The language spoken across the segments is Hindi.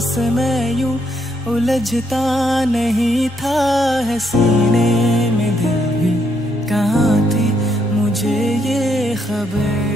से मैं यूँ उलझता नहीं था है सीने में दिल भी। कहाँ थी मुझे ये खबर?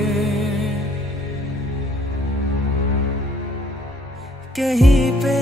कहीं पे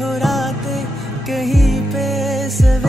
हो रात, कहीं पे सवेरे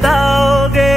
बड़ा पछताओगे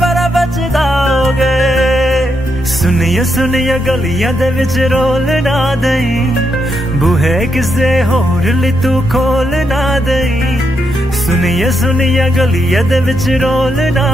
बड़ा पछताओगे सुनिए सुनिए गलियाँ दे विच रोल ना दई बूहे किसे होर ली तू खोल ना दई सुनिए सुनिए गलियाँ दे विच रोल ना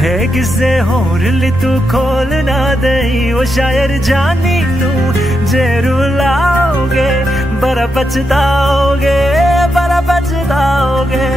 बूहे किसे होर ली तू खोल ना दई, वो शायर जानी नू। जे रुलाओगे बड़ा पछताओगे बड़ा पछताओगे।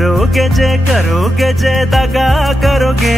करोगे जे करोगे जे, दगा करोगे।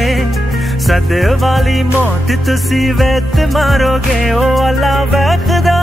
सद वाली मौत तुसी वेत मारोगे, ओ अल्लाह वैखदा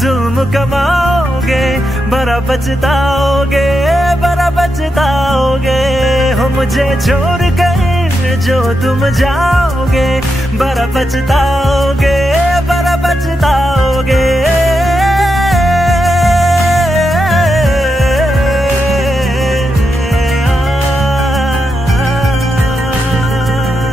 जुल्म कमाओगे बड़ा पछताओगे बड़ा पछताओगे हो मुझे छोड़ कर जो तुम जाओगे बड़ा पछताओगे बड़ा पछताओगे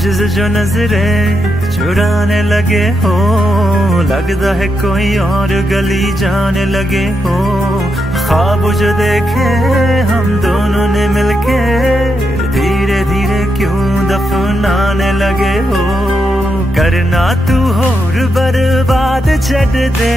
मुझसे जो नजरे चुराने लगे हो, लगता है कोई और गली जाने लगे हो। ख्वाब जो देखे हम दोनों ने मिलके धीरे धीरे क्यों दफनाने लगे हो? करना तू होर बर्बाद छड़ दे।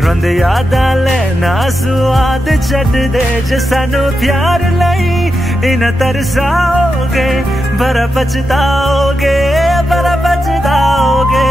रोंद याद लेना स्वाद छड़ दे सानू प्यार लई इन तरसाओगे बड़ा पछताओगे बड़ा पछताओगे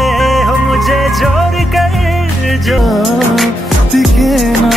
मुझे छोड़ कर जो दिखे ना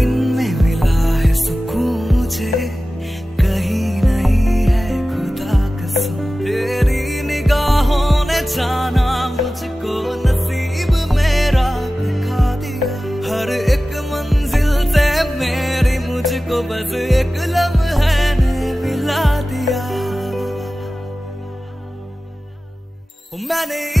money.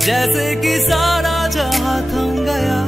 जैसे कि सारा जहाँ थम गया,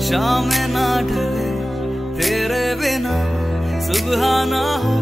शाम ना ढले, तेरे बिना सुबह ना हो।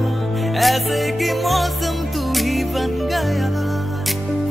ऐसे कि मौसम तू ही बन गया,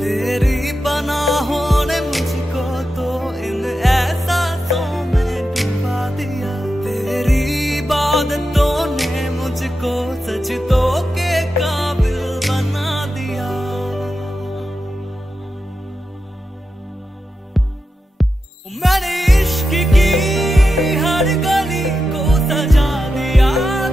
तेरी बना हो मुझको तो इन दिया। तेरी ने मुझको सच तो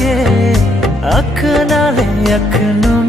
के अख नाले अख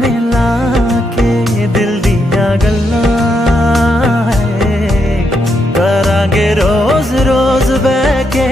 मिला के दिल दिया गल्ला रोज रोज बैके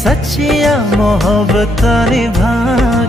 सचिया मोहब्बत निभा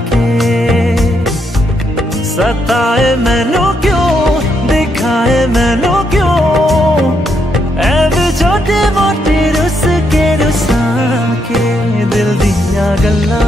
के सताए मैनू क्यों, दिखाए मैनू क्यों? छोटे मोटे रुस के रुसा के दिल दिया गल्ला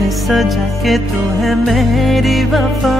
ते सजा के तू है मेरी वफा।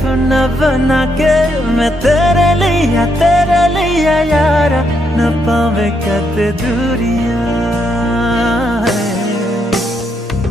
तो न बना के मैं तेरे लिया तेरे लिया यारा। न पावे कद दूरिया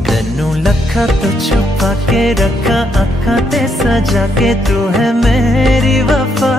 तेनू लखा तो छुपा के रखा, आंखा ते सजा के तू है मेरी वफा।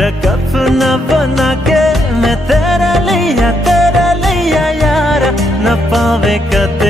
रकफ न बना के मैं तेरा लिया तेरा लिया यार। न पावे कद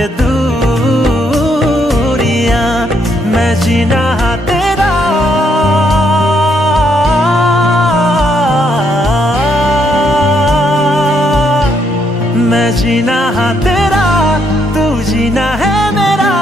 जीना तेरा। मैं जीना तेरा, तू जीना है मेरा।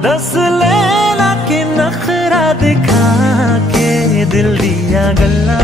दस लेना कि नखरा दिखा के दिल दिया गल्ला।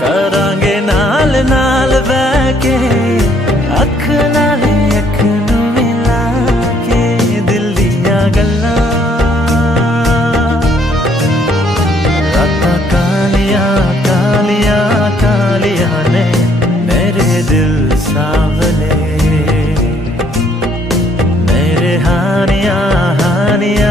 करांगे नाल नाल बह के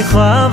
कोई ख्वाब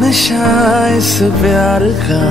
नशा इस प्यार का,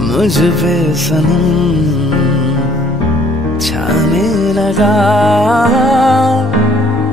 मुझ पे सनम छाने लगा।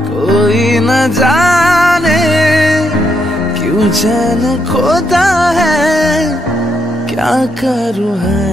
कोई न जाने क्यों चैन खोता है, क्या करूँ है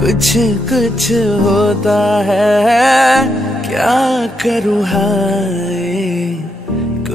कुछ कुछ होता है, क्या करूँ हाय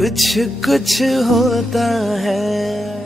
कुछ कुछ होता है।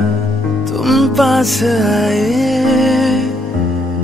तुम पास आए,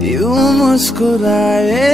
यू मुस्कुराए,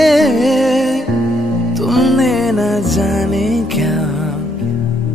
तुमने न जाने क्या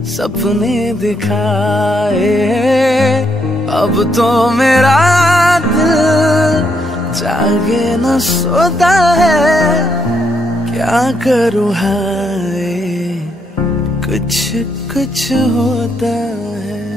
सपने दिखाए। अब तो मेरा दिल जागे न सोता है, क्या करूँ हाय? कुछ कुछ होता है।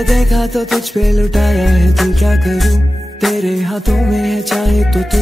तुझे देखा तो तुझ पे लुटाया है, तू क्या करूँ? तेरे हाथों में है चाहे तो तू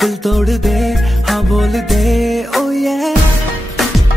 दिल तोड़ दे हाँ बोल दे। ओ ये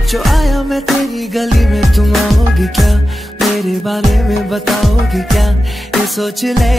जो आया मैं तेरी गली में, तुम आओगी क्या? मेरे बारे में बताओगी क्या? ये सोच ले।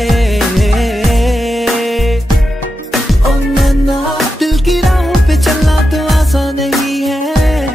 ओ नन्ना दिल की राहों पे चलना तो आसान नहीं है।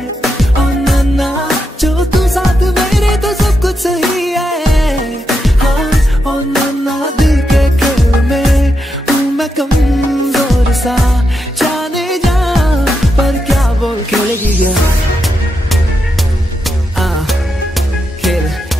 ओ नन्ना जो तू साथ मेरे तो सब कुछ सही है।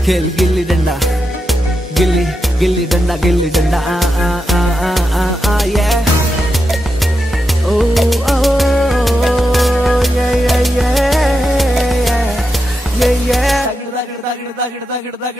खेल गिल्ली डंडा। गिल्ली गिल्ली डंडा गिल्ली डंडा। आ आ आ आ आ आ ये ओ ओ ये ये ये ये ये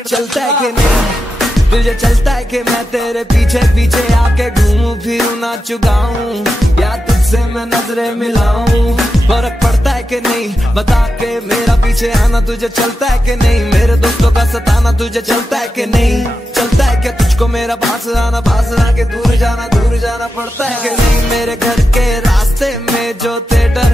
चलता है कि। नहीं तुझे चलता है कि मैं तेरे पीछे पीछे आके घूमू, फिरूं, ना चुगाऊं, या तुझसे मैं नज़रें मिलाऊं। फ़र्क पड़ता है कि नहीं, बता के मेरा पीछे आना तुझे चलता है कि नहीं? मेरे दोस्तों का सताना तुझे चलता है कि नहीं? चलता है क्या तुझको मेरा पास आना, पास आके दूर जाना दूर जाना पड़ता है कि नहीं? मेरे घर के रास्ते में जो थिएटर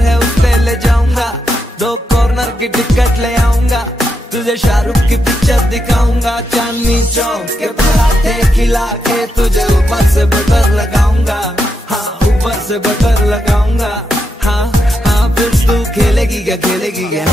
है, उस पे ले जाऊँगा। दो कॉर्नर की टिकट ले आऊँगा। तुझे शाहरुख की पिक्चर दिखाऊँगा चांदनी चौक के पराठे खिला के तुझे ऊपर से बटर लगाऊँगा। हाँ ऊपर से बटर लगाऊँगा। हाँ हाँ फिर तू खेलेगी क्या खेलेगी क्या?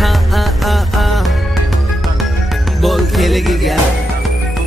हाँ हाँ हाँ हाँ। बोल खेलेगी क्या?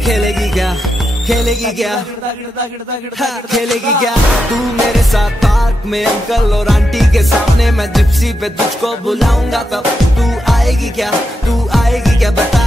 खेलेगी क्या? खेलेगी क्या? हाँ, खेलेगी क्या? तू मेरे साथ पार्क में अंकल और आंटी के सामने मैं जिप्सी पे तुझको बुलाऊँगा तब तू आएगी क्या? तू आएगी क्या? बता।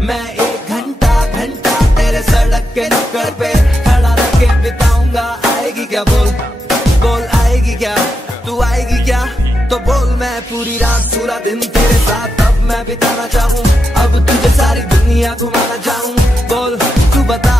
मैं एक घंटा घंटा तेरे सड़क के नुक्कड़ पे खड़ा रह के बिताऊँगा। आएगी क्या? बोल। बोल, आएगी क्या? तू आएगी क्या? तो बोल, मैं पूरी रात, पूरा दिन तेरे साथ। अब मैं बिताना चाहूँ। अब तुझे सारी दुनिया घुमाना चाहूँ। बोल, तू बता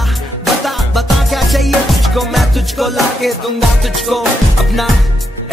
बता बता क्या चाहिए तुझको? मैं तुझको ला के दूँगा, तुझको अपना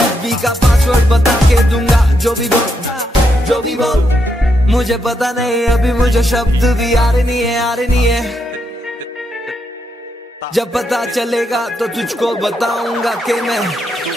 एफबी का पासवर्ड बता के दूँगा, जो भी बोल। जो भी बोल मुझे पता नहीं, अभी मुझे शब्द भी आ रहे नहीं है आ रहे नहीं है। जब पता चलेगा तो तुझको बताऊँगा कि मैं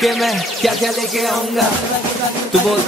कि मैं क्या क्या लेके आऊँगा। तू बोल,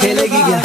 खेलेगी क्या?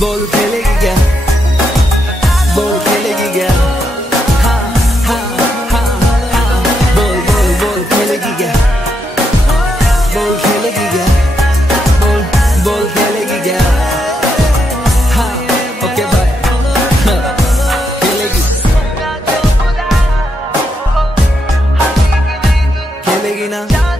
बोल, खेलेगी क्या? बोल, खेलेगी क्या?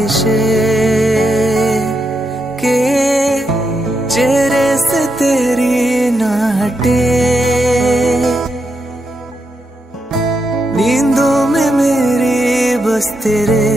ख्वाहिशें के चेहरे से तेरी न हटे। नींदों में मेरी बस तेरे।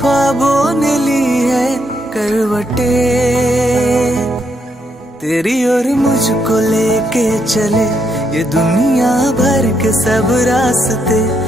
ख्वाबों ने ली है करवटे। तेरी और मुझको लेके चले, ये दुनिया भर के सब रास्ते।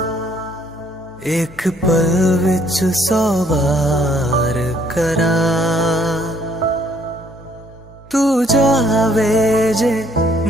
एक पल विच सौ बार करा। तू जावे जे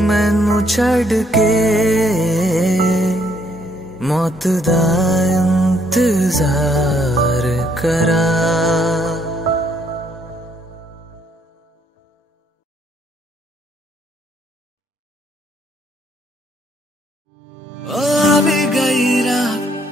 मैनू छड़ के मौत दा इंतज़ार करा।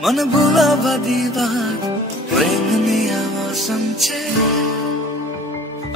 मन भुलावा दीवार, प्रेम ने आवा समझे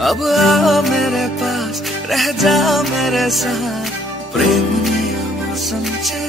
अब आ मेरे पास, रह जा मेरे साथ, प्रेम ने आवा समझे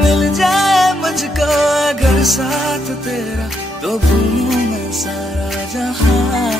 मिल जाए मुझको अगर साथ तेरा तो भूलू मैं सारा जहाँ।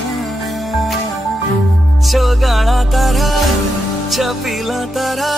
सो गाना तारा। छपीला तारा,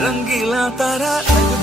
रंगीला तारा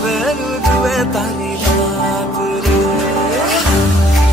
बेरू जुए तारी रात रे।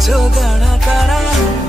छोगाड़ा तारा,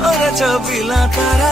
और छपीला तारा,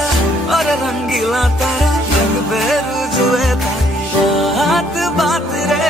और रंगीला तारा, रंग बेरू जुए तारी रात बात रे।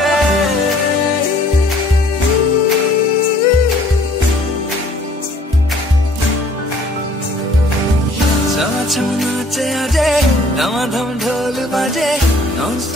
छम नाचे आजे धमाधम ढोल बाजे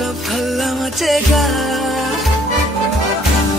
हल्ला मचेगा।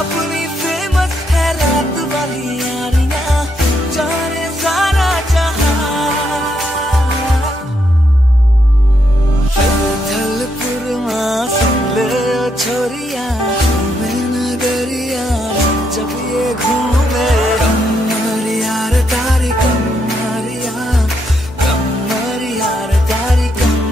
अपनी फ़ेमस है रात वाली यारियाँ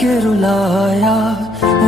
के रुलाया,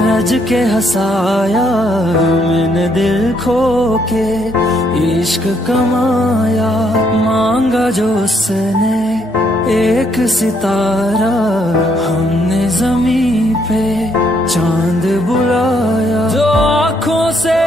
रज के हंसाया, मैंने दिल खो के इश्क कमाया। मांगा जो उसने एक सितारा, हमने जमी पे चाँद बुलाया। जो आँखों से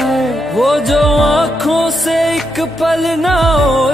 है, वो जो आँखों से एक पल ना ओझल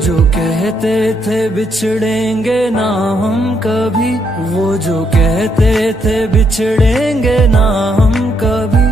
जो कहते थे बिछड़ेंगे ना हम कभी। वो जो कहते थे बिछड़ेंगे ना हम कभी।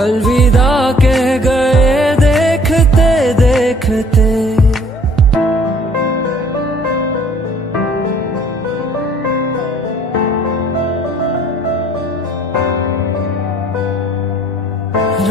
अलविदा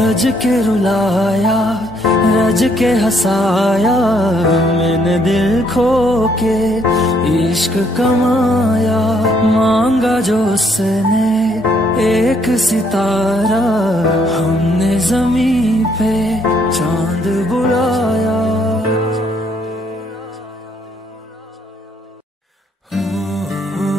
रज के रुलाया, रज के हसाया, मैंने दिल खो के इश्क कमाया। मांगा जो उसने एक सितारा, हमने ज़मीन पे चाँद बुलाया।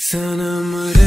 Sana mı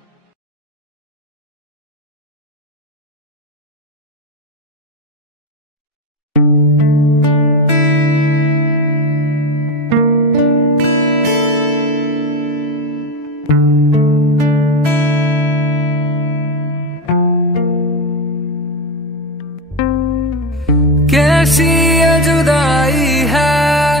सी ये जुदाई है।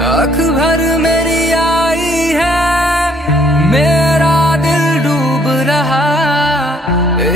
आँख भर मेरी आई है। मेरा दिल डूब रहा।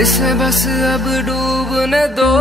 इसे बस अब डूबने दो।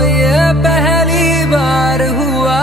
ये पहली बार हुआ।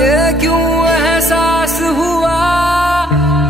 ये क्यों एहसास हुआ?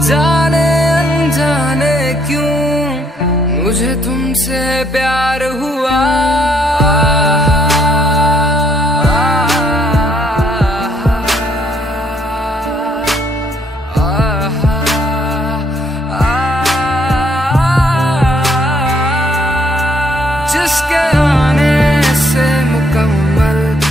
जाने अनजाने क्यों? मुझे तुमसे प्यार हुआ।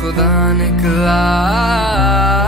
for the Nicolai.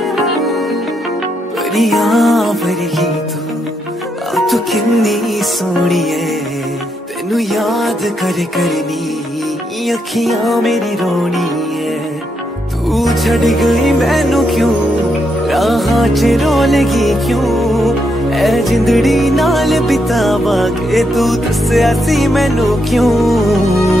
ਜਿੰਦੜੀ ਨਾਲ ਬਿਤਾਵਾਂਗੇ। ਤੂੰ ਦੱਸਿਆ ਸੀ ਮੈਨੂੰ ਕਿਉਂ?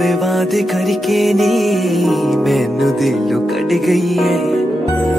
ਦਾਵੇ ਵਾਦੇ ਕਰਕੇ ਨੀ ਮੈਨੂੰ ਦਿਲੋਂ ਕੱਢ ਗਈ ਐ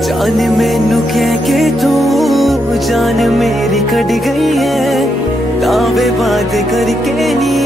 ਜਾਨ ਮੈਨੂੰ ਕਹਿ ਕੇ ਤੂੰ ਜਾਨ ਮੇਰੀ ਕੱਢ ਗਈ ਐ ਦਾਵੇ ਵਾਦੇ ਕਰਕੇ ਨੀ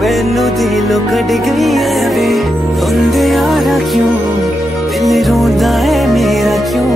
ਮੈਨੂੰ ਦਿਲੋਂ ਕੱਢ ਗਈ ਐ ਵੇ ਹੁੰਦੇ ਯਾਰਾ ਕਿਉਂ ਦਿਲ ਰੋਂਦਾ ਐ ਮੇਰਾ ਕਿਉਂ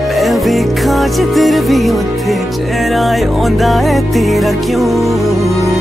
ਮੈਂ ਵੇਖਾਂ ਜਿੱਧਰ ਵੀ ਉੱਥੇ ਚਿਹਰਾ ਆਉਂਦਾ ਹੈ ਤੇਰਾ ਕਿਉਂ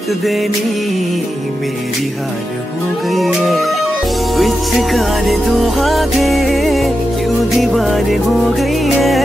जीत देनी मेरी हार हो गई है। विचकार तो हाथे क्यों दीवार हो गई है?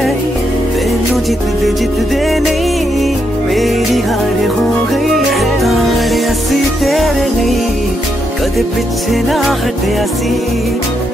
तेनू जीत दे जीत दे नहीं, मेरी हार हो गई है। तारे असी तेरे नहीं, कद पिछे ना हटे असी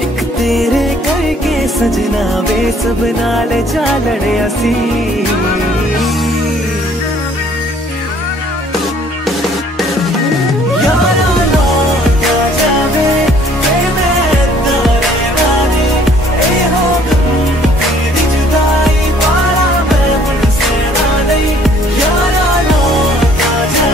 एक तेरे करके सजना वे सब नाल जा लड़े असी